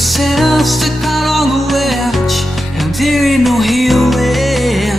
sinners stuck out on the ledge And there ain't no healing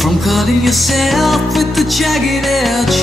From cutting yourself with the jagged edge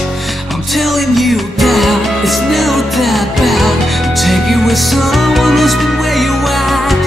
I'm telling you that it's never that bad Take it with someone who's been where you at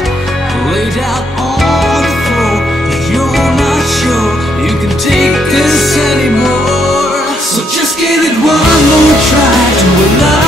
Laid out on the floor If you're not sure you can take this anymore So just give it one more try to a love.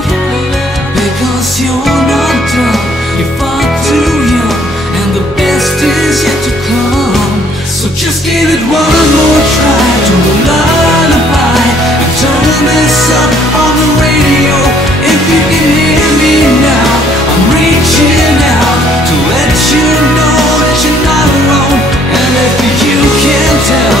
just give it one more try to a lullaby and turn this up on the radio. If you can hear me now, I'm reaching out to let you know that you're not alone. And if you can't tell,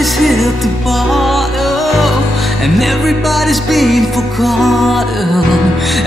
everybody's hit the bottom, and everybody's been forgotten,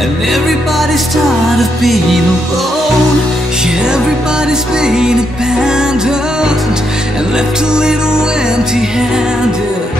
and everybody's tired of being alone. Yeah, everybody's been abandoned and left a little empty-handed.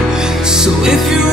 So if you're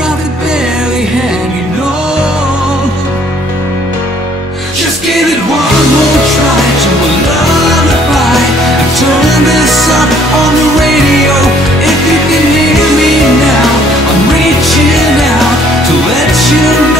you.